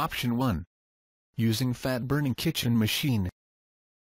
Option 1. Using Fat Burning Kitchen Machine.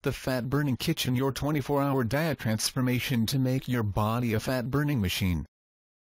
The Fat Burning Kitchen your 24-hour diet transformation to make your body a fat-burning machine.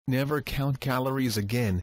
Never count calories again.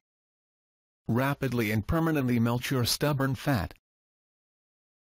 Rapidly and permanently melt your stubborn fat.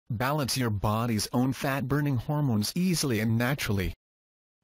Balance your body's own fat-burning hormones easily and naturally.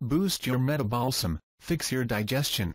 Boost your metabolism, fix your digestion.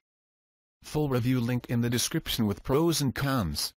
Full review link in the description with pros and cons.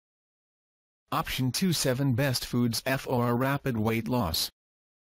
Option 2 7 Best Foods for Rapid Weight Loss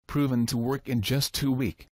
proven to work in just two week.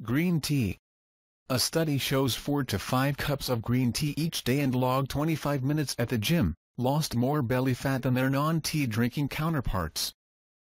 Green tea. A study shows 4 to 5 cups of green tea each day and log 25 minutes at the gym, lost more belly fat than their non-tea drinking counterparts.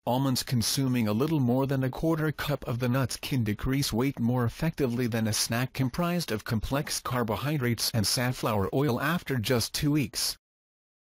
Almonds consuming a little more than a quarter cup of the nuts can decrease weight more effectively than a snack comprised of complex carbohydrates and safflower oil after just two weeks.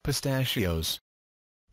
Pistachios.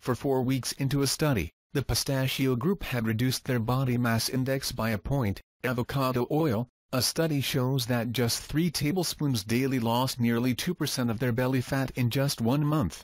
For four weeks into a study, the pistachio group had reduced their body mass index by a point. Avocado oil, a study shows that just 3 tablespoons daily lost nearly 2% of their belly fat in just one month.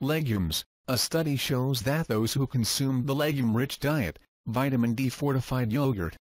Legumes, a study shows that those who consumed the legume-rich diet, vitamin D fortified yogurt.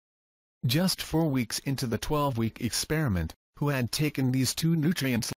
Just four weeks into the 12-week experiment, who had taken these two nutrients